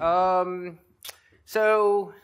Um, so,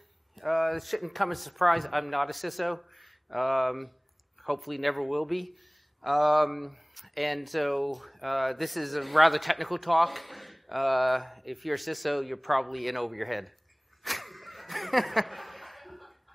uh, it shouldn't come as a surprise. I'm not a CISO. Um, hopefully, never will be. Um, and so, uh, this is a rather technical talk. Uh, if you're a CISO, you're probably in over your head.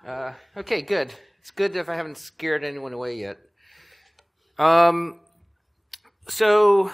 Uh, okay, good. It's good if I haven't scared anyone away yet. Um, so,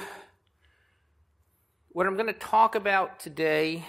what I'm going to talk about today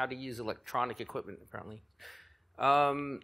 how to use electronic equipment, apparently. Um,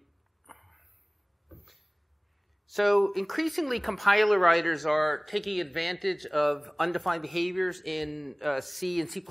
so, increasingly, compiler writers are taking advantage of undefined behaviors in uh, C and C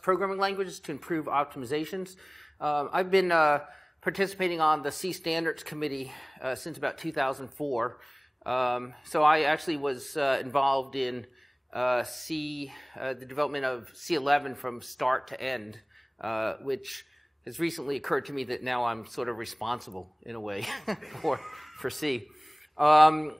programming languages to improve optimizations. Um, I've been uh, participating on the C Standards Committee uh, since about 2004. Um, so I actually was uh, involved in uh, C, uh, the development of C11 from start to end, uh, which has recently occurred to me that now I'm sort of responsible in a way for for C. Um,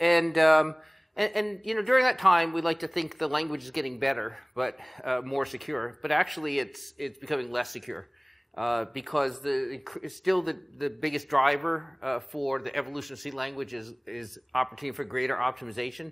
and, um, and, and you know during that time we like to think the language is getting better, but more secure. But actually it's it's becoming less secure. Uh, because the, still the, the biggest driver uh, for the evolution of C language is, is opportunity for greater optimization.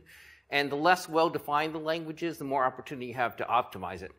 And the less well-defined the language is, the more opportunity you have to optimize it.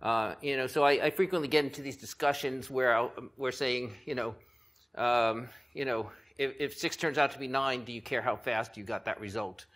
Uh, you know, so I, I, frequently get into these discussions where i we're saying, you know, um, you know, if, if, six turns out to be nine, do you care how fast you got that result?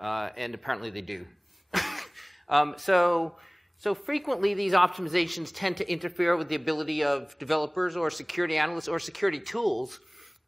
Uh, and apparently they do. um, so so frequently, these optimizations tend to interfere with the ability of developers or security analysts or security tools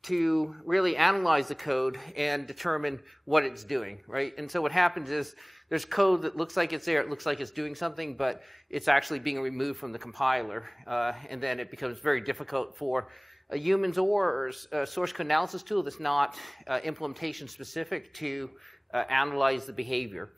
to really analyze the code and determine what it's doing, right? And so what happens is there's code that looks like it's there, it looks like it's doing something, but it's actually being removed from the compiler, uh, and then it becomes very difficult for a humans or a source code analysis tool that's not uh, implementation specific to uh, analyze the behavior.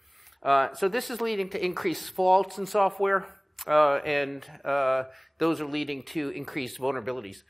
Uh, so this is leading to increased faults in software, uh, and uh, those are leading to increased vulnerabilities.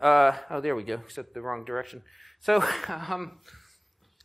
Uh, oh, there we go. Except the wrong direction. So, um,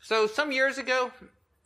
so some years ago,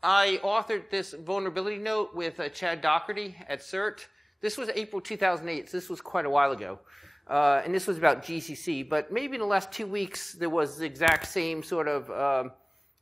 I authored this vulnerability note with uh, Chad Dougherty at CERT. This was April 2008. So this was quite a while ago. Uh, and this was about GCC. But maybe in the last two weeks, there was the exact same sort of um,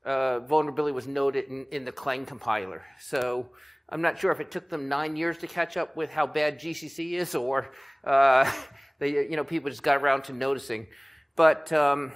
uh, vulnerability was noted in, in the Clang compiler. So I'm not sure if it took them nine years to catch up with how bad GCC is, or uh, they, you know, people just got around to noticing. But um,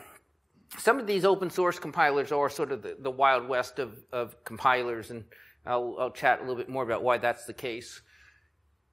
some of these open source compilers are sort of the, the wild west of, of compilers, and I'll, I'll, chat a little bit more about why that's the case.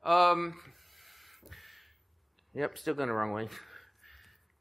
Um, yep, still going the wrong way.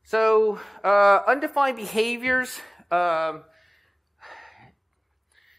So, uh, undefined behaviors. Um,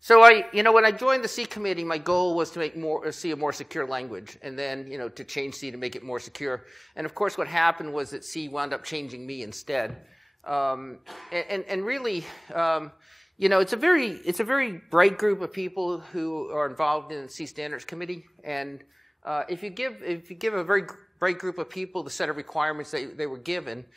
so I, you know, when I joined the C committee, my goal was to make more C a more secure language, and then you know to change C to make it more secure. And of course, what happened was that C wound up changing me instead. Um, and, and really, um, you know, it's a very it's a very bright group of people who are involved in the C standards committee. And uh, if you give if you give a very bright group of people the set of requirements they, they were given,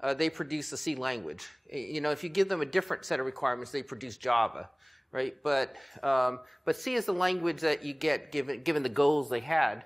uh, they produce the C language. You know, if you give them a different set of requirements, they produce Java right? But, um, but C is the language that you get given, given the goals they had.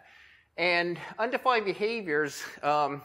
And undefined behaviors, um,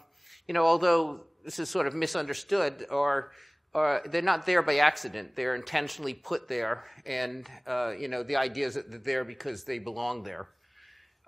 you know, although this is sort of misunderstood, or, or they're not there by accident. They're intentionally put there, and uh, you know, the idea is that they're there because they belong there.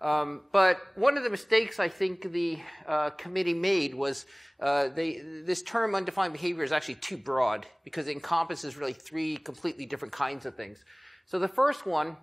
Um, but one of the mistakes I think the uh, committee made was uh, they, this term undefined behavior is actually too broad because it encompasses really three completely different kinds of things. So the first one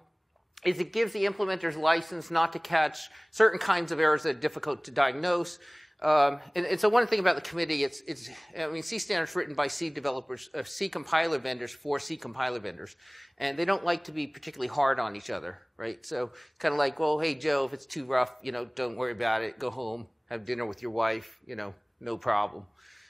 is it gives the implementers license not to catch certain kinds of errors that are difficult to diagnose. Um, and, and, so one thing about the committee, it's, it's, I mean, C standards written by C developers, uh, C compiler vendors for C compiler vendors. And they don't like to be particularly hard on each other, right? So it's kind of like, well, hey, Joe, if it's too rough, you know, don't worry about it. Go home, have dinner with your wife, you know, no problem.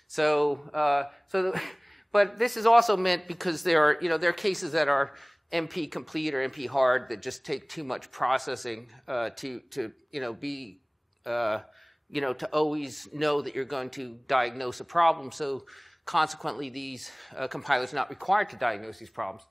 So, uh, so, the, but this is also meant because there are, you know, there are cases that are NP complete or NP hard that just take too much processing uh, to, to, you know, be, uh, you know, to always know that you're going to diagnose a problem. So consequently, these uh, compilers are not required to diagnose these problems.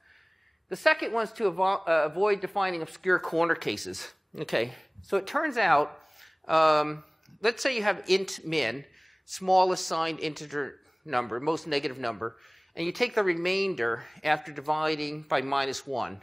The second one is to uh, avoid defining obscure corner cases. Okay, so it turns out um, let's say you have int min, smallest signed integer number, most negative number, and you take the remainder after dividing by minus 1.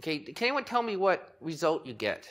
Okay, can anyone tell me what result you get?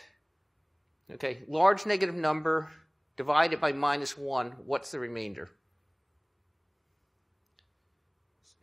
Okay, large negative number divided by minus 1, what's the remainder?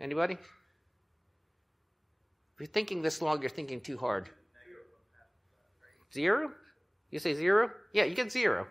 Anybody? If you're thinking this long, you're thinking too hard. Zero? You say zero? Yeah, you get zero.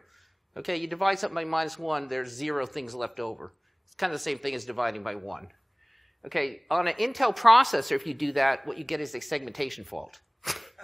Okay, you divide something by minus one, there's zero things left over. It's kind of the same thing as dividing by one. Okay, on an Intel processor, if you do that, what you get is a segmentation fault.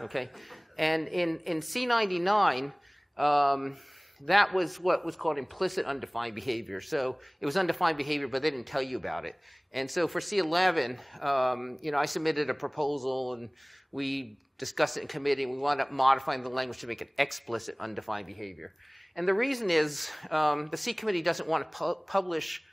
okay, and in, in C99, um, that was what was called implicit undefined behavior. So it was undefined behavior, but they didn't tell you about it. And so for C11, um, you know, I submitted a proposal and we discussed it in committee. And we wound up modifying the language to make it explicit undefined behavior. And the reason is um, the C committee doesn't want to pu publish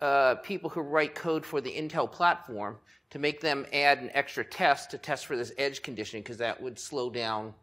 uh, people who write code for the Intel platform to make them add an extra test to test for this edge condition because that would slow down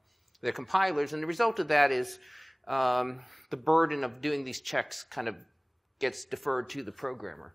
their compilers. And the result of that is um, the burden of doing these checks kind of gets deferred to the programmer.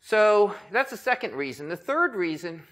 So that's the second reason. The third reason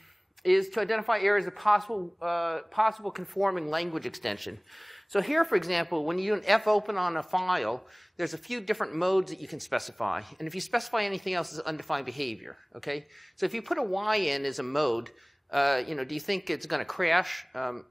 is to identify areas of possible, uh, possible conforming language extension. So here, for example, when you do an fopen on a file, there's a few different modes that you can specify. And if you specify anything else it's undefined behavior, okay? So if you put a Y in as a mode, uh, you know, do you think it's going to crash? Um,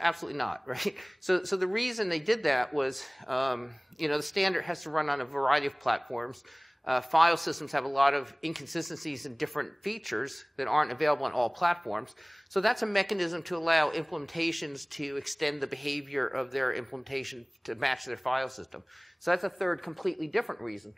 absolutely not, right? So, so the reason they did that was, um, you know, the standard has to run on a variety of platforms. Uh, file systems have a lot of inconsistencies and different features that aren't available on all platforms. So that's a mechanism to allow implementations to extend the behavior of their implementation to match their file system. So that's a third completely different reason.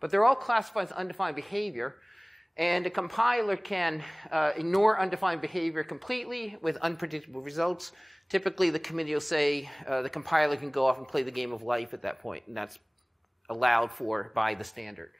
But they're all classified as undefined behavior. And a compiler can uh, ignore undefined behavior completely with unpredictable results. Typically, the committee will say uh, the compiler can go off and play the game of life at that point, and that's allowed for by the standard.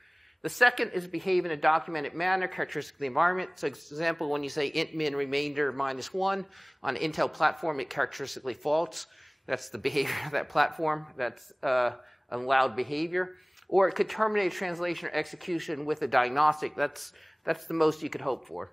The second is behave in a documented manner, characteristic of the environment. So, example, when you say int min remainder minus one on Intel platform, it characteristically false. That's the behavior of that platform. That's uh, allowed behavior. Or it could terminate translation or execution with a diagnostic. That's, that's the most you could hope for.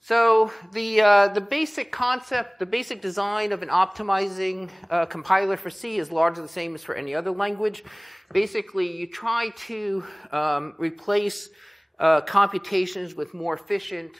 So the, uh, the basic concept, the basic design of an optimizing uh, compiler for C is largely the same as for any other language. Basically, you try to um, replace uh, computations with more efficient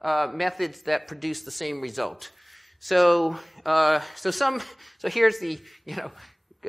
uh, methods that produce the same result. So, uh, so some, so here's the, you know,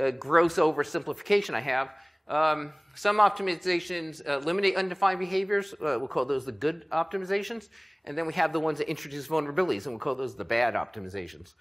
uh, gross oversimplification I have. Um, some optimizations eliminate undefined behaviors. we'll call those the good optimizations. And then we have the ones that introduce vulnerabilities, and we'll call those the bad optimizations.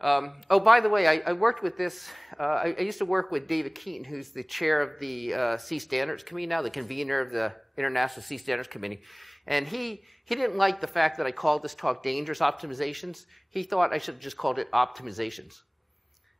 Um, oh, by the way, I, I worked with this. Uh, I, I, used to work with David Keaton, who's the chair of the uh, C Standards Committee now, the convener of the International C Standards Committee. And he, he didn't like the fact that I called this talk dangerous optimizations. He thought I should have just called it optimizations.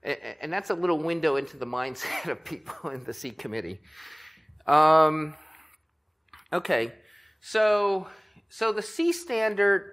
And, that's a little window into the mindset of people in the C committee. Um, okay, so so the C standard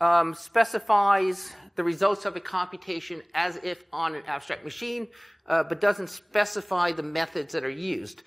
um, specifies the results of a computation as if on an abstract machine, uh, but doesn't specify the methods that are used.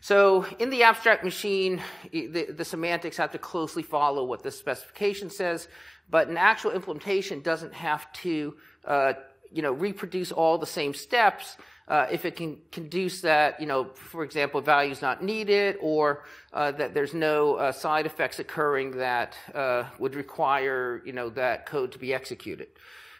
So in the abstract machine, the, the, semantics have to closely follow what the specification says, but an actual implementation doesn't have to, uh, you know, reproduce all the same steps uh, if it can conduce that, you know, for example, value is not needed or uh, that there's no uh, side effects occurring that uh, would require, you know, that code to be executed.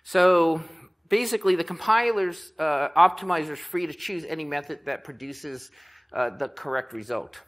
So basically, the compiler's uh, optimizer is free to choose any method that produces uh, the correct result.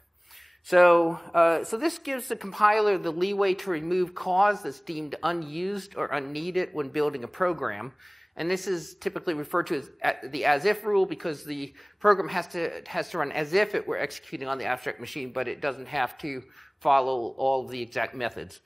So, so this gives the compiler the leeway to remove cause that's deemed unused or unneeded when building a program. And this is typically referred to as the as if rule because the program has to, has to run as if it were executing on the abstract machine, but it doesn't have to follow all the exact methods.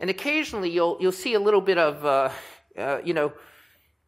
And occasionally you'll, you'll see a little bit of, uh, uh, you know,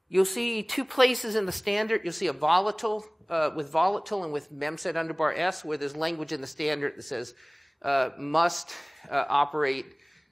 you'll see two places in the standard. You'll see a volatile uh, with volatile and with memset underbar s, where there's language in the standard that says uh, must uh, operate,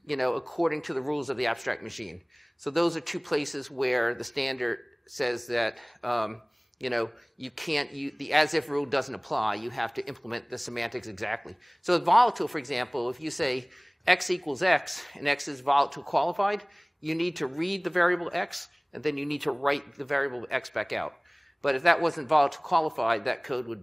you know, according to the rules of the abstract machine. So those are two places where the standard says that um, you know, you can't, you, the as if rule doesn't apply. You have to implement the semantics exactly. So volatile, for example, if you say x equals x and x is volatile qualified, you need to read the variable x and then you need to write the variable x back out. But if that wasn't volatile qualified, that code would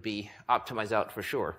be optimized out for sure.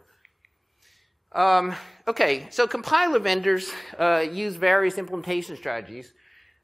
Um, okay, so compiler vendors uh, use various implementation strategies.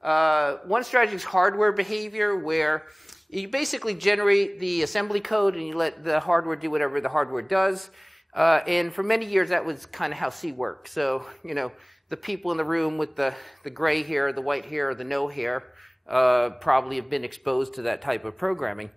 Uh, one strategy is hardware behavior, where you basically generate the assembly code and you let the hardware do whatever the hardware does. Uh, and for many years, that was kind of how C worked. So, you know, the people in the room with the, the gray hair, the white hair, or the no hair, uh, probably have been exposed to that type of programming.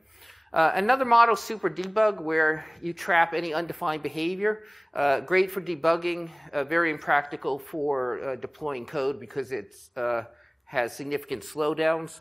Uh, another model, super debug, where you trap any undefined behavior. Uh, great for debugging, uh, very impractical for uh, deploying code because it's uh, has significant slowdowns.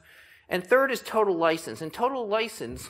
And third is total license. In total license,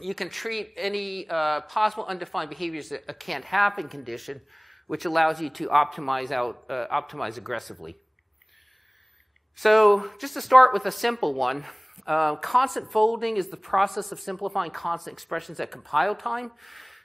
you can treat any uh, possible undefined behaviors as a can't happen condition, which allows you to optimize out, uh, optimize aggressively. So just to start with a simple one, uh, constant folding is the process of simplifying constant expressions at compile time.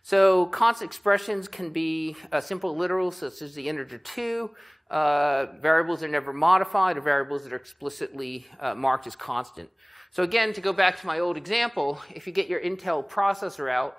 So constant expressions can be uh, simple literals, such as the integer 2, uh, variables are never modified or variables that are explicitly uh, marked as constant. So again, to go back to my old example, if you get your Intel processor out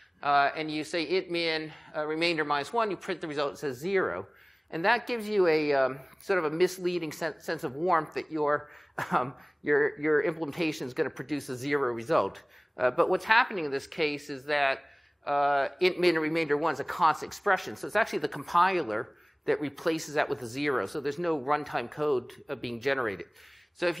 uh, and you say int min uh, remainder minus 1, you print the result it says 0. And that gives you a um, sort of a misleading sen- sense of warmth that your, um, your, your implementation is going to produce a 0 result. But what's happening in this case is that uh, int min remainder 1 is a constant expression. So it's actually the compiler that replaces that with a zero. So there's no runtime code uh, being generated. So if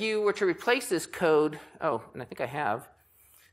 you were to replace this code, oh, and I think I have.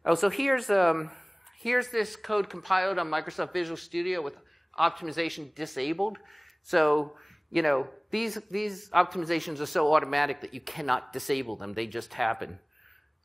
Oh, so here's, um, here's this code compiled on Microsoft Visual Studio with optimization disabled. So, you know, these, these optimizations are so automatic that you cannot disable them. They just happen.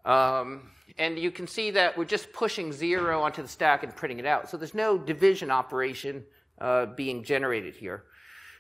Um, and you can see that we're just pushing zero onto the stack and printing it out. So there's no division operation uh, being generated here.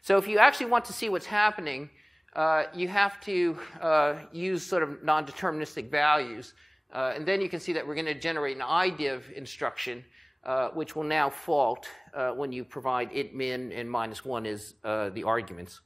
So if you actually want to see what's happening, uh, you have to uh, use sort of non-deterministic values. Uh, and then you can see that we're going to generate an idiv instruction, uh, which will now fault uh, when you provide int min and minus 1 as the arguments.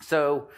So,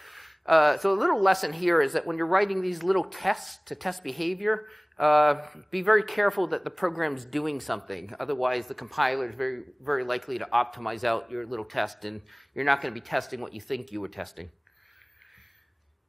so a little lesson here is that when you're writing these little tests to test behavior, uh, be very careful that the program's doing something. Otherwise, the compiler is very, very likely to optimize out your little test, and you're not going to be testing what you think you were testing.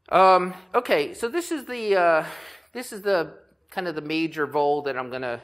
Um, okay, so this is the uh, this is the kind of the major vol that I'm going to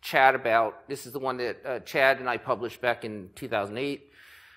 chat about. This is the one that uh, Chad and I published back in 2008.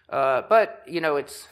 Uh, but you know, it's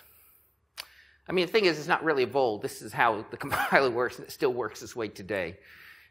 I mean, the thing is, it's not really a vol. This is how the compiler works, and it still works this way today.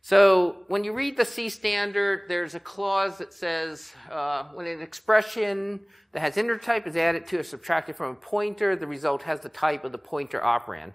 So when you read the C standard, there's a clause that says uh, when an expression that has integer type is added to or subtracted from a pointer, the result has the type of the pointer operand.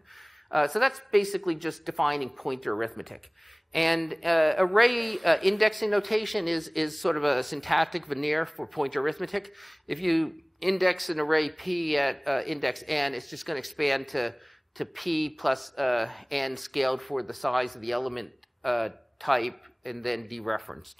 Uh, so that's basically just defining pointer arithmetic. And uh, array uh, indexing notation is, is sort of a syntactic veneer for pointer arithmetic. If you index an array p at uh, index n, it's just going to expand to, to p plus uh, n scaled for the size of the element uh, type and then dereferenced.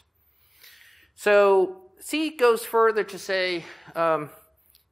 So C goes further to say, um,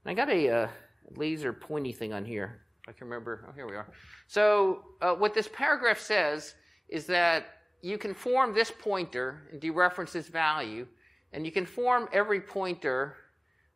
I got a uh, laser pointy thing on here. I can remember. Oh, here we are. So uh, what this paragraph says is that you can form this pointer and dereference this value, and you can form every pointer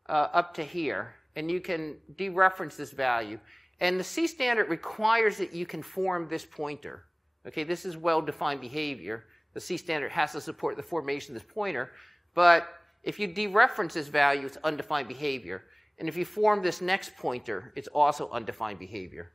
uh, up to here, and you can dereference this value. And the C standard requires that you can form this pointer. Okay, this is well-defined behavior. The C standard has to support the formation of this pointer, but if you dereference this value, it's undefined behavior. And if you form this next pointer, it's also undefined behavior.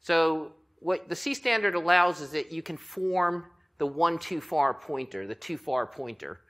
So what the C standard allows is that you can form the one too far pointer, the too far pointer.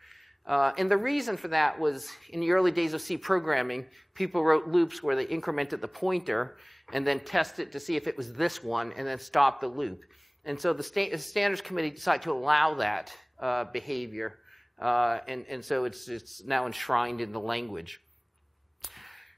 Uh, and the reason for that was in the early days of C programming, people wrote loops where they incremented the pointer and then tested it to see if it was this one and then stopped the loop. And so the standards committee decided to allow that uh, behavior, uh, and, and so it's, it's now enshrined in the language.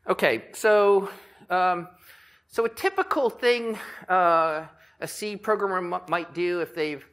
Okay, so, um, so a typical thing uh, a C programmer might do if they've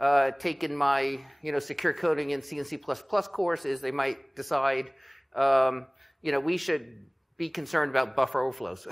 uh, taken my you know secure coding in C and C++ course is they might decide um, you know we should be concerned about buffer overflows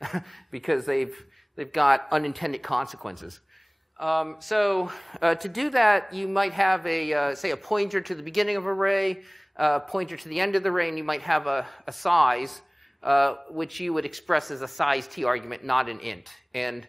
because they've they've got unintended consequences. Um, so uh, to do that, you might have a uh, say a pointer to the beginning of array, a pointer to the end of the array, and you might have a, a size uh, which you would express as a size t argument, not an int. And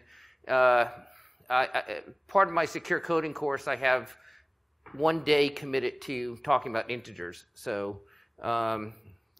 uh, I, I, part of my secure coding course, I have one day committed to talking about integers. So um,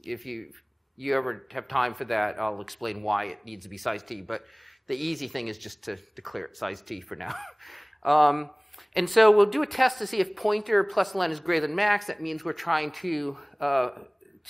if you you ever have time for that, I'll explain why it needs to be size t. But the easy thing is just to declare it size t for now. um, and so we'll do a test to see if pointer plus len is greater than max. That means we're trying to uh,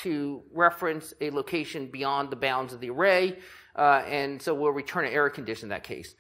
to reference a location beyond the bounds of the array. Uh, and so we'll return an error condition in that case.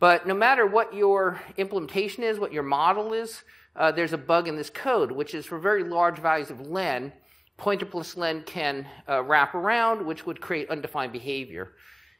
But no matter what your implementation is, what your model is, uh, there's a bug in this code, which is for very large values of len, pointer plus len can uh, wrap around, which would create undefined behavior.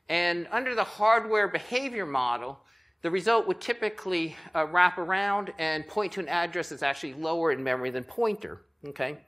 And under the hardware behavior model, the result would typically uh, wrap around and point to an address that's actually lower in memory than pointer. Okay?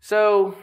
So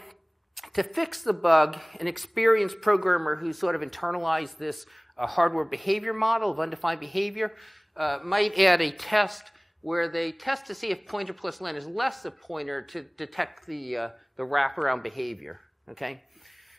to fix the bug, an experienced programmer who sort of internalized this uh, hardware behavior model of undefined behavior uh, might add a test where they test to see if pointer plus len is less a pointer to detect the, uh, the wraparound behavior. Okay?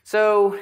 So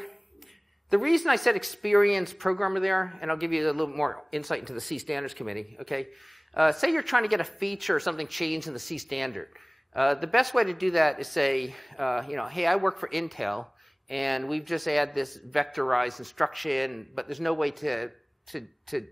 the reason I said experienced programmer there, and I'll give you a little more insight into the C standards committee, okay? Uh, say you're trying to get a feature or something changed in the C standard. Uh, the best way to do that is say, uh, you know, hey, I work for Intel, and we've just added this vectorized instruction, but there's no way to, to, to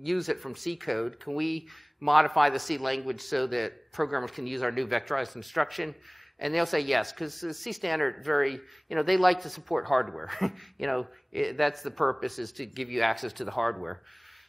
use it from C code. Can we modify the C language so that programmers can use our new vectorized instruction? And they'll say yes, because the C standard very, you know, they like to support hardware. you know, it, that's the purpose is to give you access to the hardware.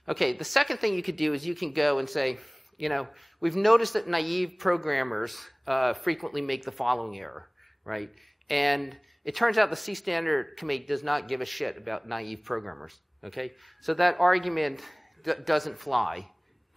Okay, the second thing you could do is you can go and say, you know, we've noticed that naive programmers uh, frequently make the following error, right? And it turns out the C standard committee does not give a shit about naive programmers, okay? So that argument d- doesn't fly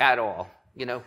at all, you know?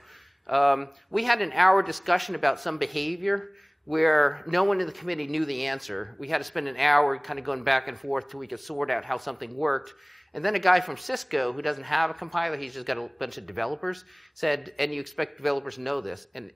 Um, we had an hour discussion about some behavior where no one in the committee knew the answer. We had to spend an hour kind of going back and forth till we could sort out how something worked. And then a guy from Cisco who doesn't have a compiler, he's just got a bunch of developers, said, and you expect developers to know this? And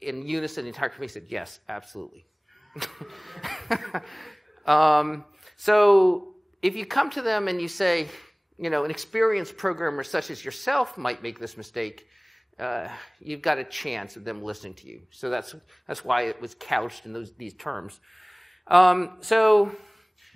in unison, the entire committee said, yes, absolutely. um, so if you come to them and you say, you know, an experienced programmer such as yourself might make this mistake, uh, you've got a chance of them listening to you. So that's that's why it was couched in those these terms. Um, so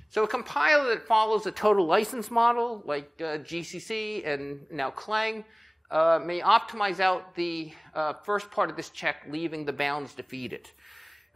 so a compiler that follows a total license model like uh, GCC and now Clang uh, may optimize out the uh, first part of this check, leaving the bounds defeated.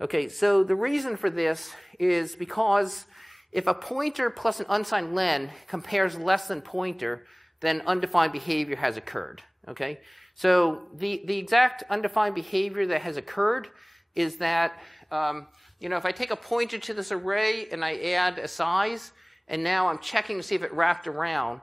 Okay, so the reason for this is because if a pointer plus an unsigned len compares less than pointer, then undefined behavior has occurred. Okay, so the, the exact undefined behavior that has occurred is that, um, you know, if I take a pointer to this array and I add a size, and now I'm checking to see if it wrapped around,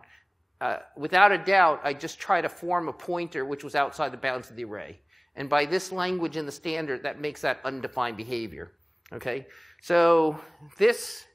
uh, without a doubt, I just try to form a pointer which was outside the bounds of the array. And by this language in the standard, that makes that undefined behavior. Okay? So this,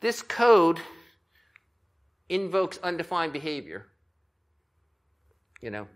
this code invokes undefined behavior. You know,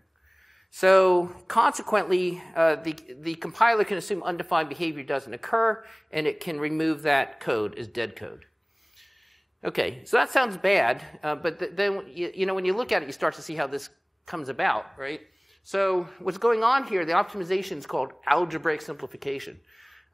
so consequently, uh, the, the compiler can assume undefined behavior doesn't occur, and it can remove that code as dead code. Okay, so that sounds bad, uh, but th- then you, you, know when you look at it, you start to see how this comes about, right? So what's going on here? The optimization is called algebraic simplification,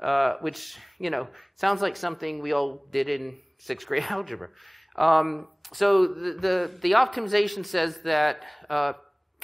uh, which you know sounds like something we all did in sixth grade algebra. Um, so the, the, the optimization says that uh,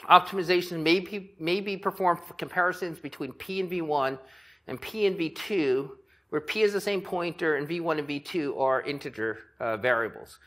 optimization may be, may be performed for comparisons between P and V1 and P and V2, where P is the same pointer and V1 and V2 are integer uh, variables.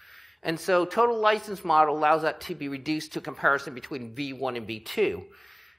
And so total license model allows that to be reduced to comparison between V1 and V2.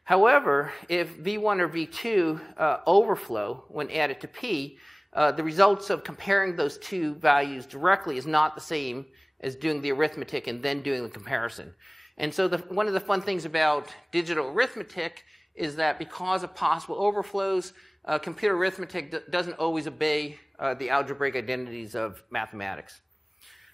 However, if V1 or V2 uh, overflow when added to P, uh, the results of comparing those two values directly is not the same as doing the arithmetic and then doing the comparison. And so the, one of the fun things about digital arithmetic is that because of possible overflows, uh, computer arithmetic d- doesn't always obey uh, the algebraic identities of mathematics.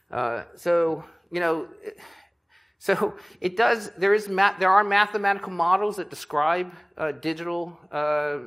Uh, so, you know, so it does, there, is ma- there are mathematical models that describe uh, digital uh,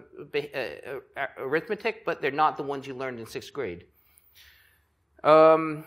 arithmetic, but they're not the ones you learned in sixth grade. Um,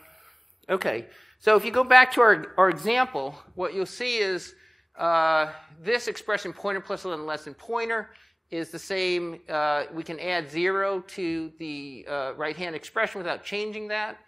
okay, so if you go back to our, our example, what you'll see is uh, this expression pointer plus than less than pointer is the same. Uh, we can add zero to the uh, right-hand expression without changing that.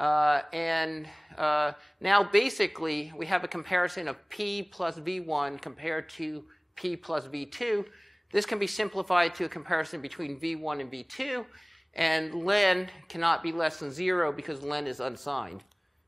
Uh, and uh, now basically we have a comparison of p plus v1 compared to p plus v2. This can be simplified to a comparison between v1 and v2. And len cannot be less than zero because len is unsigned.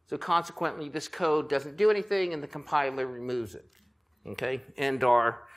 So consequently, this code doesn't do anything and the compiler removes it. Okay? And our,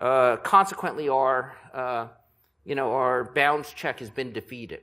uh, consequently, our, uh, you know, our bounds check has been defeated.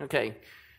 Okay.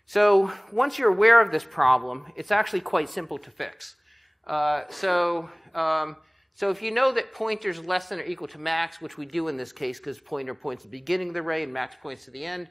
So once you're aware of this problem, it's actually quite simple to fix. Uh, so, um, so if you know that pointers less than or equal to max, which we do in this case because pointer points to the beginning of the array and max points to the end,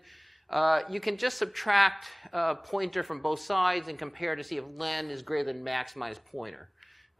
uh, you can just subtract uh, pointer from both sides and compare to see if len is greater than max minus pointer.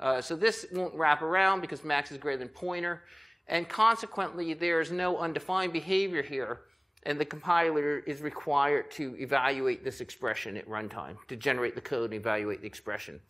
Uh, so this won't wrap around because max is greater than pointer. And consequently, there's no undefined behavior here and the compiler is required to evaluate this expression at runtime to generate the code and evaluate the expression.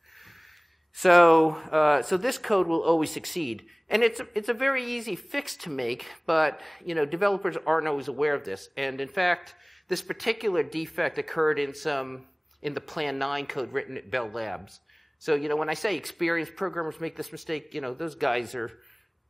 So, uh, so this code will always succeed, and it's a, it's a very easy fix to make. But you know, developers aren't always aware of this. And in fact, this particular defect occurred in some in the Plan 9 code written at Bell Labs. So you know, when I say experienced programmers make this mistake, you know, those guys are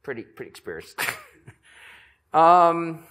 pretty pretty experienced. um,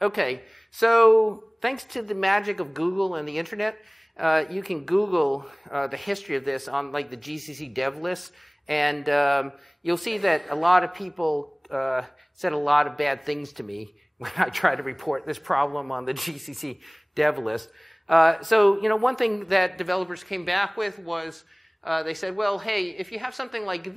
okay, so, thanks to the magic of Google and the internet, uh, you can Google uh, the history of this on like the GCC dev list, and um, you'll see that a lot of people uh, said a lot of bad things to me when I tried to report this problem on the GCC dev list. Uh, so, you know, one thing that developers came back with was uh, they said, well, hey, if you have something like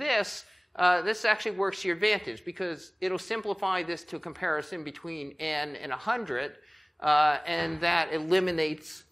this, uh, this actually works to your advantage because it'll simplify this to a comparison between n and 100, uh, and that eliminates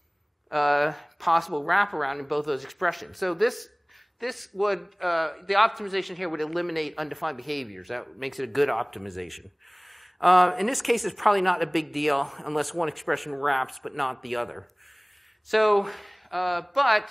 uh, possible wraparound in both those expressions. So this this would uh, the optimization here would eliminate undefined behaviors. That makes it a good optimization. Uh, in this case, it's probably not a big deal unless one expression wraps but not the other. So, uh, but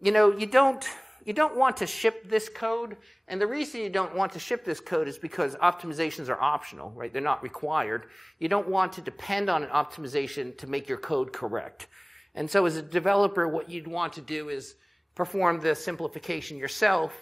you know, you don't you don't want to ship this code. And the reason you don't want to ship this code is because optimizations are optional, right? They're not required. You don't want to depend on an optimization to make your code correct. And so as a developer, what you'd want to do is perform the simplification yourself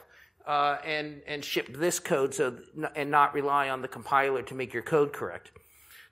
uh, and, and ship this code so, and not rely on the compiler to make your code correct.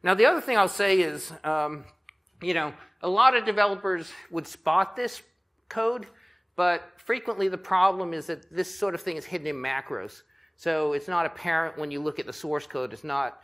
Now, the other thing I'll say is, um, you know, a lot of developers would spot this code, but frequently the problem is that this sort of thing is hidden in macros. So it's not apparent when you look at the source code. It's not,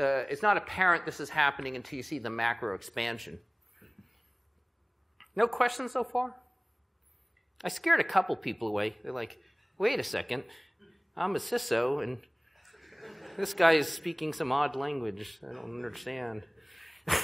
uh, it's not apparent this is happening until you see the macro expansion. No questions so far? I scared a couple people away. They're like, wait a second, I'm a CISO, and this guy is speaking some odd language. I don't understand.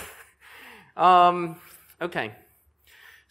um, okay.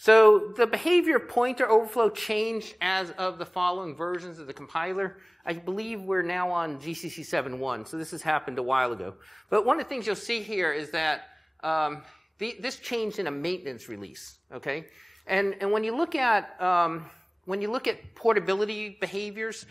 So the behavior pointer overflow changed as of the following versions of the compiler. I believe we're now on GCC 7.1, so this has happened a while ago. But one of the things you'll see here is that um, the, this changed in a maintenance release. Okay, and and when you look at um, when you look at portability behaviors,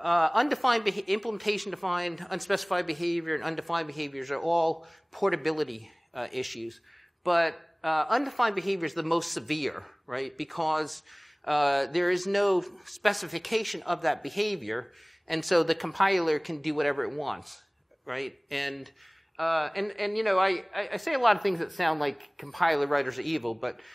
uh, undefined beha- implementation defined, unspecified behavior, and undefined behaviors are all portability uh, issues. But uh, undefined behavior is the most severe, right? Because uh, there is no specification of that behavior, and so the compiler can do whatever it wants, right? And uh, and and you know, I, I say a lot of things that sound like compiler writers are evil, but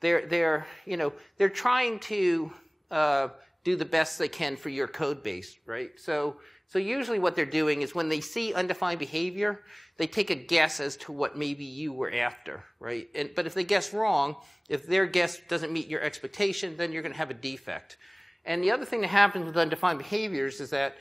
they're they're you know they're trying to uh, do the best they can for your code base, right? So so usually what they're doing is when they see undefined behavior, they take a guess as to what maybe you were after, right? And, but if they guess wrong, if their guess doesn't meet your expectation, then you're going to have a defect. And the other thing that happens with undefined behaviors is that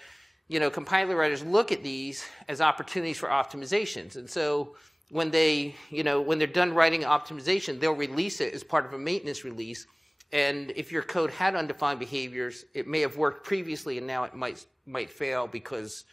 you know, compiler writers look at these as opportunities for optimizations. And so when they, you know, when they're done writing optimization, they'll release it as part of a maintenance release. And if your code had undefined behaviors, it may have worked previously and now it might, might fail because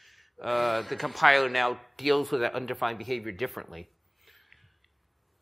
uh, the compiler now deals with that undefined behavior differently.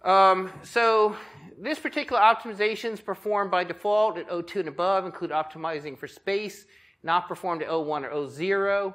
Um, so this particular optimization is performed by default at O2 and above, include optimizing for space, not performed at O1 or O0.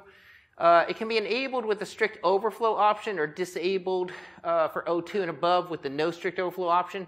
Uh, it can be enabled with the strict overflow option or disabled uh, for O2 and above with the no strict overflow option.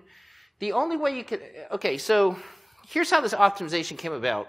The only way you could, okay, so here's how this optimization came about.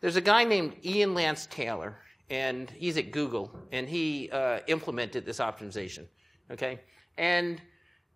There's a guy named Ian Lance Taylor, and he's at Google, and he uh, implemented this optimization, okay? And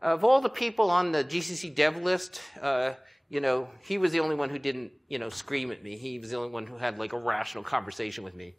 of all the people on the GCC dev list, uh, you know, he was the only one who didn't, you know, scream at me. He was the only one who had like a rational conversation with me.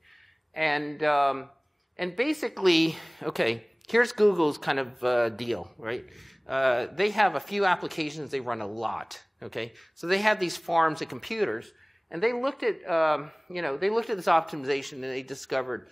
And, um, and basically, okay, here's Google's kind of uh, deal, right? Uh, they have a few applications they run a lot, okay? So they have these farms of computers, and they looked at, um, you know, they looked at this optimization and they discovered,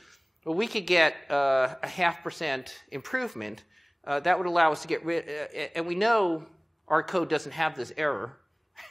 well, we could get uh, a half percent improvement uh, that would allow us to get rid, uh, and we know our code doesn't have this error,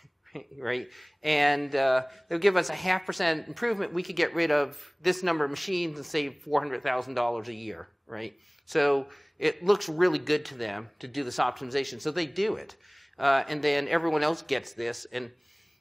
right? And uh, they'll give us a half percent improvement. We could get rid of this number of machines and save $400,000 a year, right? So it looks really good to them to do this optimization. So they do it. Uh, and then everyone else gets this, and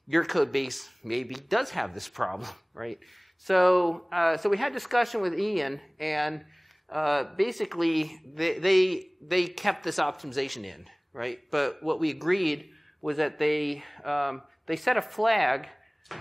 your code base maybe does have this problem, right? So, uh, so we had discussion with Ian, and uh, basically they, they, they kept this optimization in, right? But what we agreed was that they um, they set a flag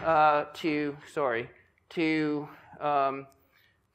uh, to sorry to um,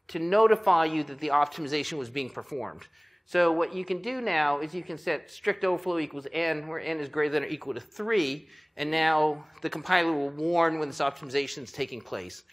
to notify you that the optimization was being performed. So what you can do now is you can set strict overflow equals n, where n is greater than or equal to 3, and now the compiler will warn when this optimization is taking place.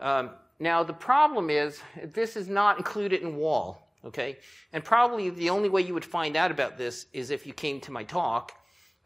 Um, now, the problem is this is not included in wall, okay? And probably the only way you would find out about this is if you came to my talk.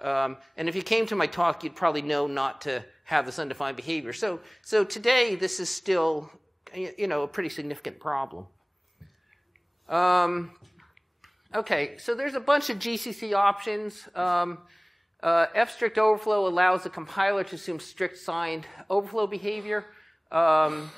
Um, and if you came to my talk, you'd probably know not to have this undefined behavior. So, so today, this is still, you know, a pretty significant problem. Um, okay, so there's a bunch of GCC options. Um, uh, F strict overflow allows the compiler to assume strict signed overflow behavior. Um,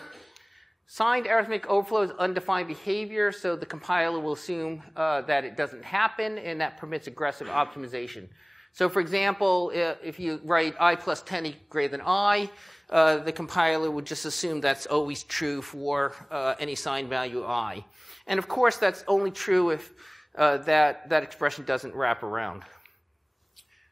Signed arithmetic overflow is undefined behavior, so the compiler will assume uh, that it doesn't happen, and that permits aggressive optimization. So, for example, if you write i plus 10 greater than i, uh, the compiler would just assume that's always true for uh, any signed value i. And of course, that's only true if uh, that, that expression doesn't wrap around.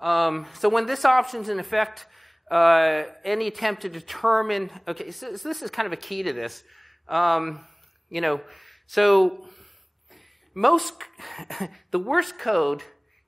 Um, so when this option is in effect, uh, any attempt to determine, okay, so, so, this is kind of a key to this. Um, you know, so most, the worst code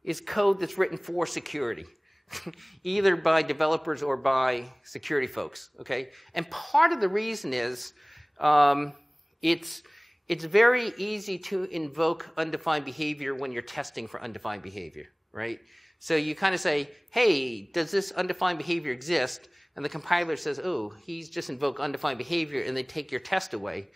is code that's written for security, either by developers or by security folks, okay? And part of the reason is um, it's, it's very easy to invoke undefined behavior when you're testing for undefined behavior, right? So you kind of say, hey, does this undefined behavior exist? And the compiler says, oh, he's just invoked undefined behavior, and they take your test away.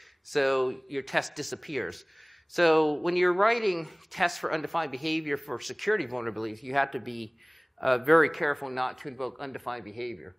So your test disappears. So when you're writing tests for undefined behavior for security vulnerabilities, you have to be uh, very careful not to invoke undefined behavior.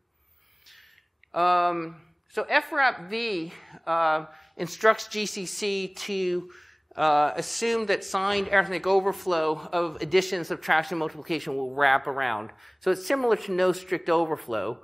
Um, so fwrapv uh, instructs GCC to uh, assume that signed arithmetic overflow of addition, subtraction, multiplication will wrap around. So it's similar to no strict overflow,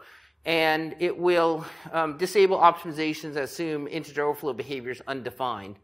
and it will um, disable optimizations that assume integer overflow behavior is undefined.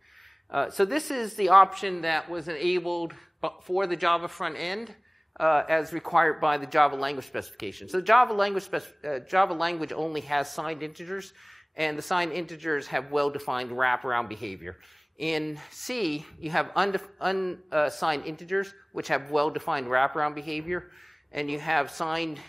Uh, so this is the option that was enabled for the Java front end uh, as required by the Java language specification. So Java language, uh, Java language only has signed integers, and the signed integers have well-defined wraparound behavior. In C, you have unsigned integers, which have well-defined wraparound behavior, and you have signed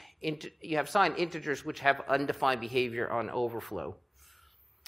you have signed integers which have undefined behavior on overflow.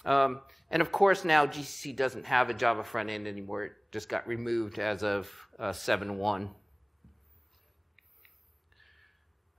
Um, and of course, now GCC doesn't have a Java front end anymore. It just got removed as of uh, 7.1.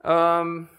Um,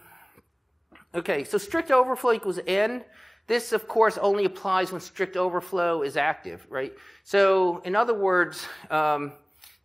okay, so strict overflow equals n. This, of course, only applies when strict overflow is active, right? So, in other words, um,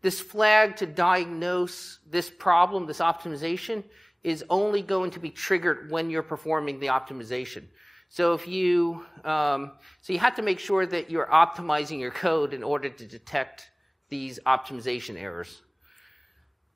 this flag to diagnose this problem, this optimization, is only going to be triggered when you're performing the optimization. So if you, um, so you have to make sure that you're optimizing your code in order to detect these optimization errors.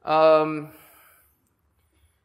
Um,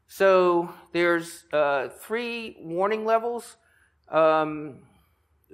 so there's uh, three warning levels. Um,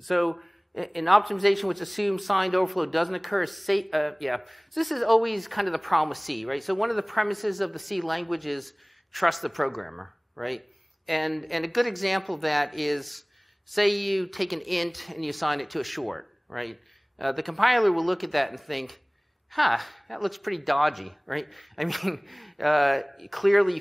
so an optimization, which assumes signed overflow doesn't occur, uh, yeah. So this is always kind of the problem with C, right? So one of the premises of the C language is trust the programmer, right? And, and a good example of that is, say you take an int and you assign it to a short, right? Uh, the compiler will look at that and think, huh, that looks pretty dodgy, right? I mean, uh, clearly you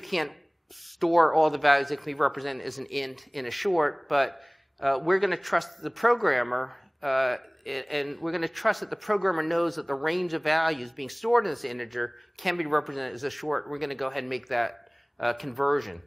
can't store all the values that can be represented as an int in a short, but uh, we're going to trust the programmer, uh, and we're going to trust that the programmer knows that the range of values being stored in this integer can be represented as a short. We're going to go ahead and make that uh, conversion.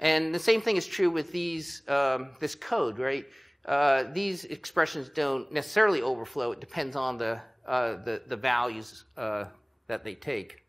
And the same thing is true with these, um, this code, right? Uh, these expressions don't necessarily overflow. It depends on the, uh, the, the, values uh, that they take.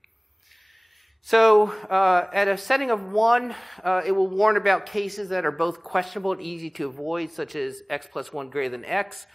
So uh, at a setting of one, uh, it will warn about cases that are both questionable and easy to avoid, such as x plus one greater than x.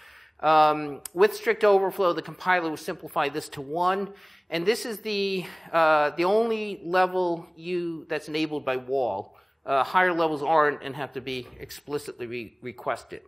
Um, with strict overflow, the compiler will simplify this to one. And this is the, uh, the only level you that's enabled by wall. Uh, higher levels aren't and have to be explicitly re- requested.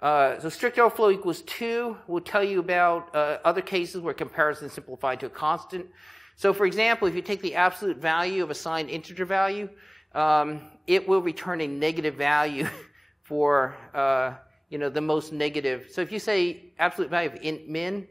Uh, so strict overflow equals 2 will tell you about uh, other cases where comparison is simplified to a constant. So for example, if you take the absolute value of a signed integer value, um, it will return a negative value for uh, you know the most negative. So if you say absolute value of int min,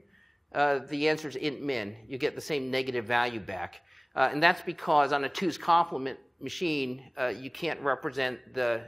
uh, the answer is int min. You get the same negative value back. Uh, and that's because on a two's complement machine, uh, you can't represent the,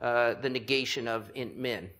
uh, the negation of int min.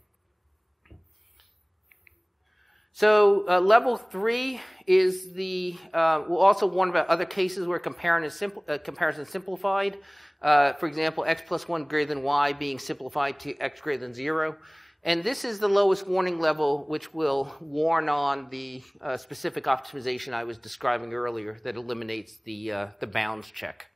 So uh, level three is the, uh, we'll also warn about other cases where comparison is, simple, comparison is simplified. for example, x plus one greater than y being simplified to x greater than zero. And this is the lowest warning level, which will warn on the uh, specific optimization I was describing earlier that eliminates the, uh, the bounds check.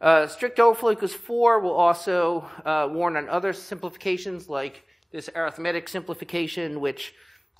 Uh, strict overflow equals 4 will also uh, warn on other simplifications like this arithmetic simplification, which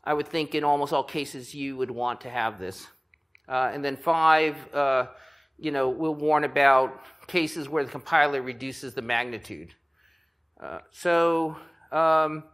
I would think in almost all cases you would want to have this. Uh, and then 5, uh, you know, we'll warn about cases where the compiler reduces the magnitude. so, um,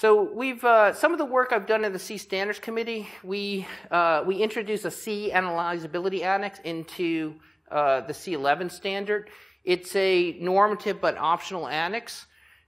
so we've uh, some of the work I've done in the C Standards Committee. We uh, we introduced a C analyzability annex into uh, the C11 standard. It's a normative but optional annex.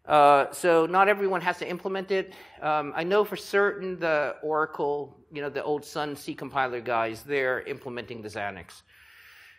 Uh, so not everyone has to implement it. Um, I know for certain the Oracle, you know, the old Sun C compiler guys, they're implementing the annex.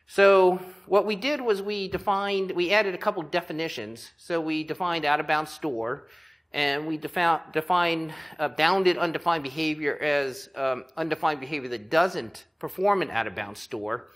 So what we did was we defined, we added a couple definitions. So we defined out of bounds store and we define uh, bounded undefined behavior as um, undefined behavior that doesn't perform an out of bounds store.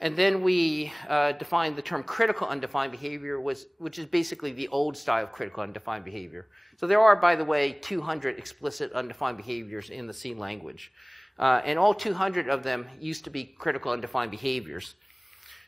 And then we uh, define the term critical undefined behavior, was, which is basically the old style of critical undefined behavior. So there are, by the way, 200 explicit undefined behaviors in the C language. Uh, and all 200 of them used to be critical undefined behaviors.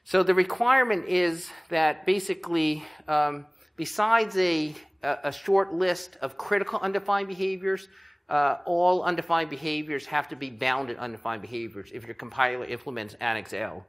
So the requirement is that basically, um, besides a a, short list of critical undefined behaviors. Uh, all undefined behaviors have to be bounded undefined behaviors if your compiler implements Annex L.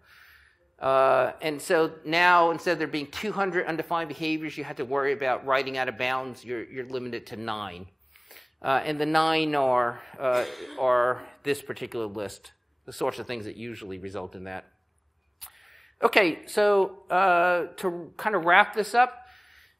Uh, and so now, instead of there being 200 undefined behaviors you have to worry about writing out of bounds, you're, you're limited to nine. Uh, and the nine are, uh, are this particular list, the sorts of things that usually result in that. Okay, so uh, to kind of wrap this up,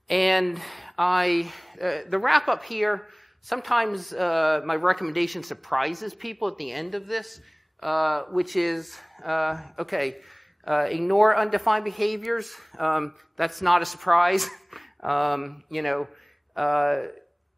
and I, uh, the wrap up here, sometimes uh, my recommendation surprises people at the end of this, uh, which is uh, okay, uh, ignore undefined behaviors. Um, that's not a surprise. um, you know, uh,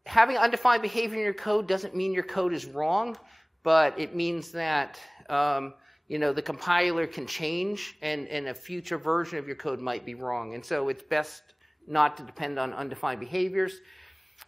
having undefined behavior in your code doesn't mean your code is wrong, but it means that. Um, you know, the compiler can change and, and a future version of your code might be wrong. And so it's best not to depend on undefined behaviors.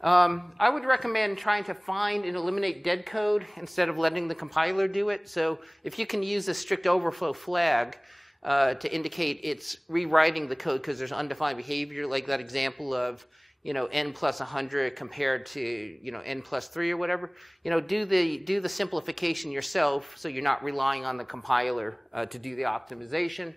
Um, I would recommend trying to find and eliminate dead code instead of letting the compiler do it. So if you can use a strict overflow flag uh, to indicate it's rewriting the code because there's undefined behavior, like that example of you know n plus 100 compared to you know n plus 3 or whatever you know do the do the simplification yourself so you're not relying on the compiler uh, to do the optimization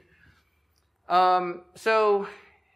um, so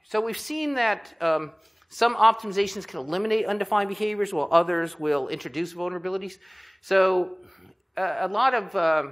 so we've seen that um, some optimizations can eliminate undefined behaviors while others will introduce vulnerabilities. So uh, a lot of uh,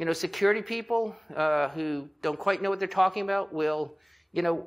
you know security people uh, who don't quite know what they're talking about will you know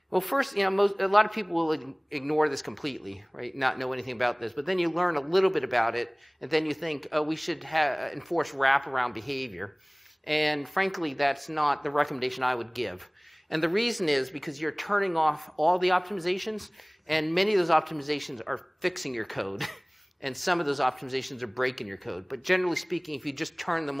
well first you know most, a lot of people will ignore this completely right not know anything about this. But then you learn a little bit about it and then you think oh we should ha- enforce wraparound behavior. And frankly that's not the recommendation i would give. And the reason is because you're turning off all the optimizations, and many of those optimizations are fixing your code, and some of those optimizations are breaking your code. But generally speaking, if you just turn them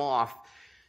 off,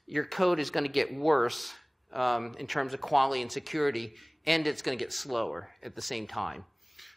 your code is going to get worse um, in terms of quality and security, and it's going to get slower at the same time.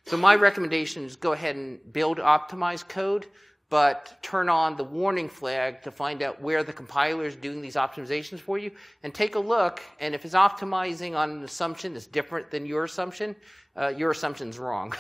So my recommendation is go ahead and build optimized code but turn on the warning flag to find out where the compiler is doing these optimizations for you and take a look. And if it's optimizing on an assumption that's different than your assumption, uh, your assumption's wrong.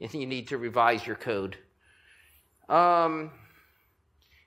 and you need to revise your code. Um,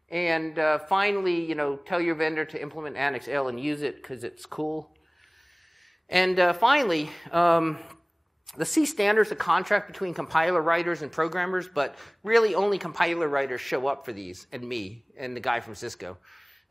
and uh, finally, you know, tell your vendor to implement Annex L and use it because it's cool. And uh, finally, um, the C standard is a contract between compiler writers and programmers, but really only compiler writers show up for these, and me, and the guy from Cisco.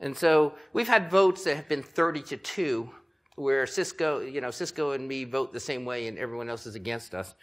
And so we've had votes that have been 30 to 2, where Cisco, you know, Cisco and me vote the same way and everyone else is against us.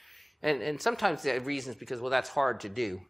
And, and sometimes the reason is because, well, that's hard to do,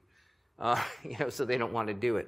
uh, you know, so they don't want to do it.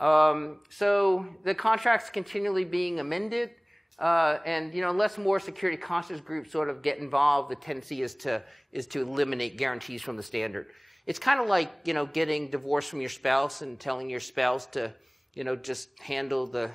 Um, so the contract's continually being amended. Uh, and you know, unless more security conscious groups sort of get involved, the tendency is to is to eliminate guarantees from the standard. It's kind of like you know getting divorced from your spouse and telling your spouse to you know just handle the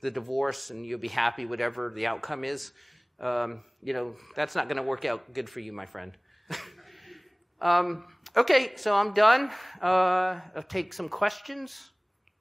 the divorce and you'll be happy whatever the outcome is. Um, you know that's not going to work out good for you, my friend. um, okay, so I'm done. Uh, I'll take some questions.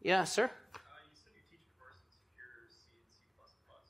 Yeah, sir.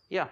Yeah.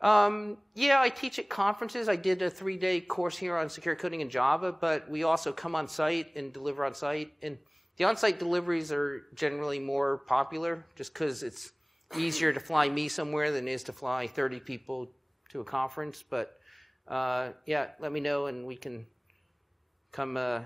Um, yeah, I teach at conferences. I did a three day course here on secure coding in Java, but we also come on site and deliver on site. And the on site deliveries are generally more popular just because it's easier to fly me somewhere than it is to fly 30 people to a conference. But uh, yeah, let me know and we can come, uh,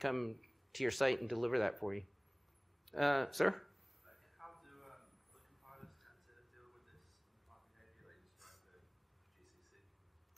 come to your site and deliver that for you. Uh, sir?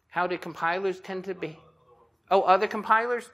How do compilers tend to be? Oh, other compilers?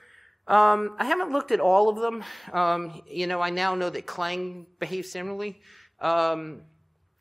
Um, I haven't looked at all of them. Um, you know, I now know that Clang behaves similarly. Um,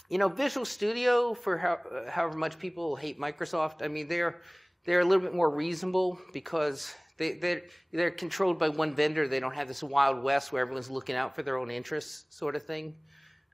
you know, Visual Studio, for how, however much people hate Microsoft, I mean, they're they're a little bit more reasonable because they they're, they're controlled by one vendor. They don't have this wild west where everyone's looking out for their own interests, sort of thing.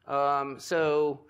Um, so,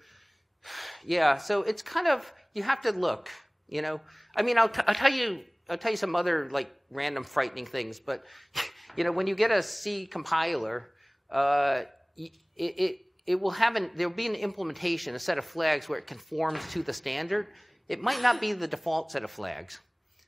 yeah, so it's kind of you have to look. You know, I mean, I'll, t- I'll tell you, I'll tell you some other like random frightening things. But you know, when you get a C compiler, uh, it, it it will have an there'll be an implementation, a set of flags where it conforms to the standard. It might not be the default set of flags.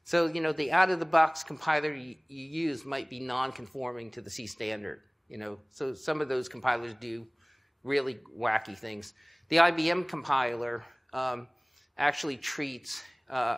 So you know, the out of the box compiler you, use might be non-conforming to the C standard. You know, so some of those compilers do really wacky things. The IBM compiler um, actually treats uh,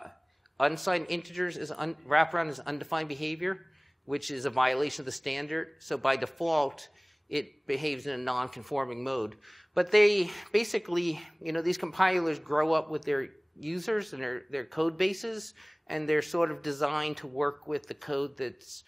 unsigned integers as un- wraparound as undefined behavior, which is a violation of the standard. So by default, it behaves in a non-conforming mode. But they basically, you know, these compilers grow up with their users and their, their code bases, and they're sort of designed to work with the code that's,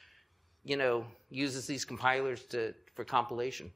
you know, uses these compilers to, for compilation.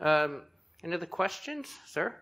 Um, any other questions, sir?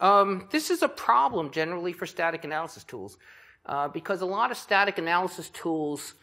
Um, this is a problem generally for static analysis tools uh, because a lot of static analysis tools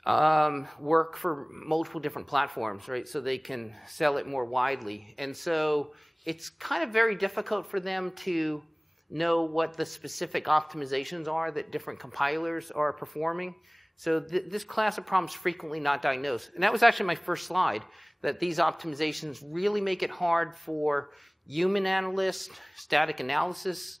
um, work for multiple different platforms, right? So they can sell it more widely. And so it's kind of very difficult for them to know what the specific optimizations are that different compilers are performing. So th- this class of problems frequently not diagnosed. And that was actually my first slide, that these optimizations really make it hard for human analysts, static analysis,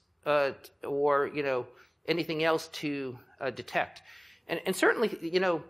uh, or, you know, anything else to uh, detect. And, and certainly, you know,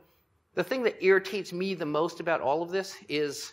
the thing that irritates me the most about all of this is,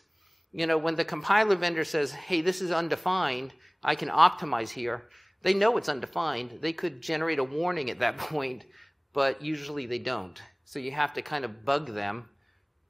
you know, when the compiler vendor says, hey, this is undefined, I can optimize here, they know it's undefined. They could generate a warning at that point, but usually they don't. So you have to kind of bug them,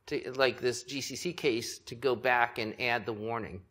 to, like this GCC case, to go back and add the warning.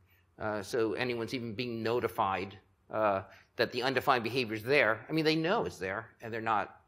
Uh, so anyone's even being notified uh, that the undefined behavior is there. I mean, they know it's there, and they're not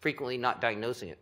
frequently not diagnosing it.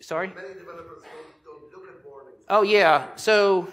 Sorry? Many developers don't, don't look at warnings. Oh, yeah. So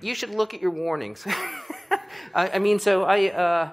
you should look at your warnings. I, I, mean, so I, uh,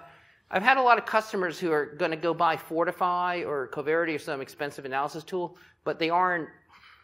I've had a lot of customers who are going to go buy Fortify or Coverity or some expensive analysis tool, but they aren't,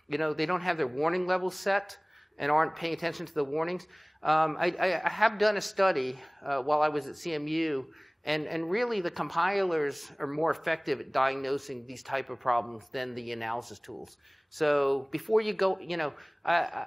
you know, they don't have their warning levels set and aren't paying attention to the warnings. Um, I, I, have done a study uh, while I was at CMU, and, and really the compilers are more effective at diagnosing these type of problems than the analysis tools. So before you go, you know, I,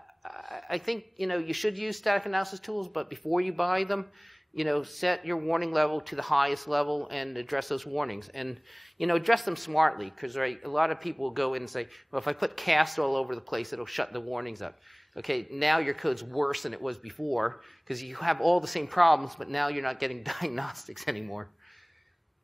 I think, you know, you should use static analysis tools, but before you buy them, you know, set your warning level to the highest level and address those warnings. And, you know, address them smartly, because, right, a lot of people will go in and say, well, if I put cast all over the place, it'll shut the warnings up. Okay, now your code's worse than it was before, because you have all the same problems, but now you're not getting diagnostics anymore.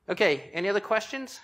Okay, any other questions?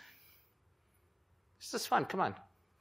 This is fun, come on.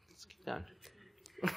Let's keep going.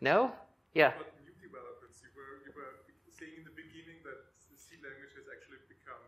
no? Yeah. But new developments, you were, you were saying in the beginning that the C language has actually become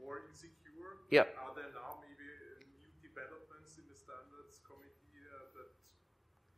more insecure. Yep. Are there now maybe new developments in the standards committee uh, that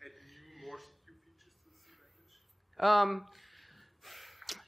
add new, more secure features to the C language? Um,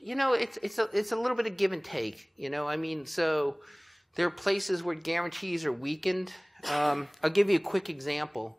you know, it's it's a it's a little bit of give and take. You know, I mean, so there are places where guarantees are weakened. Um, I'll give you a quick example.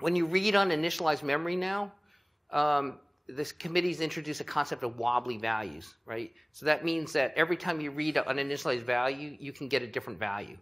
When you read on initialized memory now, um, this committee's introduced a concept of wobbly values, right? So that means that every time you read an initialized value, you can get a different value.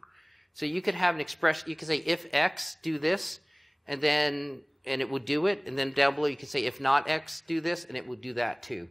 So you could have an expression, you could say if x, do this, and then, and it would do it, and then down below you can say if not x, do this, and it would do that too.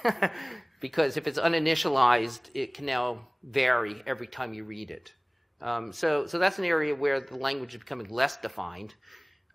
because if it's uninitialized, it can now vary every time you read it. Um, so, so that's an area where the language is becoming less defined.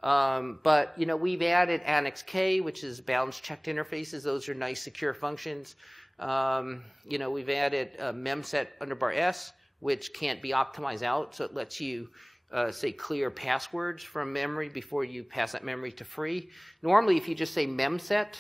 Um, but you know, we've added Annex K, which is balance checked interfaces. Those are nice, secure functions. Um, you know, we've added uh, memset underbar S, which can't be optimized out, so it lets you uh, say clear passwords from memory before you pass that memory to free. Normally, if you just say memset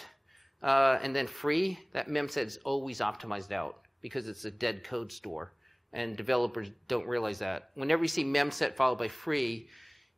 uh, and then free, that memset is always optimized out because it's a dead code store, and developers don't realize that. Whenever you see memset followed by free,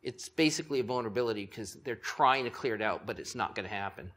it's basically a vulnerability because they're trying to clear it out, but it's not going to happen.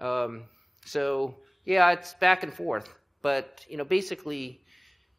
Um, so yeah, it's back and forth, but you know, basically,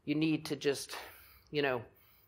you need to just, you know,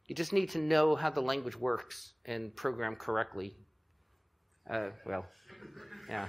you just need to know how the language works and program correctly. Uh, well, yeah.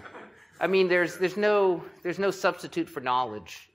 I mean, there's there's no there's no substitute for knowledge.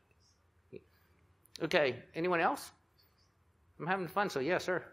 Okay, anyone else? I'm having fun, so yeah, sir.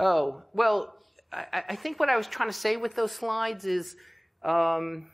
Oh, well, I, I, think what I was trying to say with those slides is, um,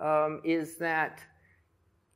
um, is that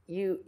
you,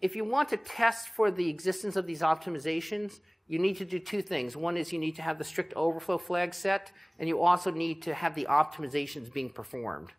if you want to test for the existence of these optimizations, you need to do two things. One is you need to have the strict overflow flag set, and you also need to have the optimizations being performed.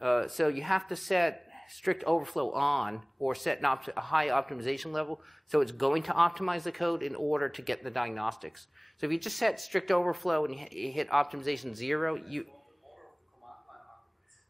Uh, so you have to set strict overflow on or set a high optimization level so it's going to optimize the code in order to get the diagnostics. So if you just set strict overflow and you hit optimization zero, you.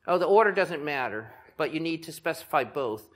Oh, the order doesn't matter, but you need to specify both.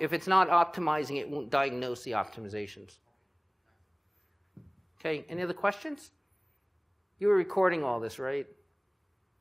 If it's not optimizing, it won't diagnose the optimizations. Okay, any other questions? You were recording all this, right?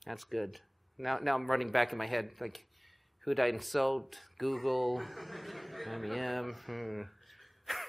That's good. Now, now I'm running back in my head like, who'd I insult? Google, IBM. Hmm.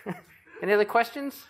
Any other questions?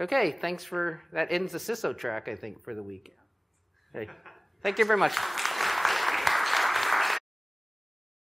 Okay, thanks for that. Ends the CISO track, I think, for the week. Okay, thank you very much.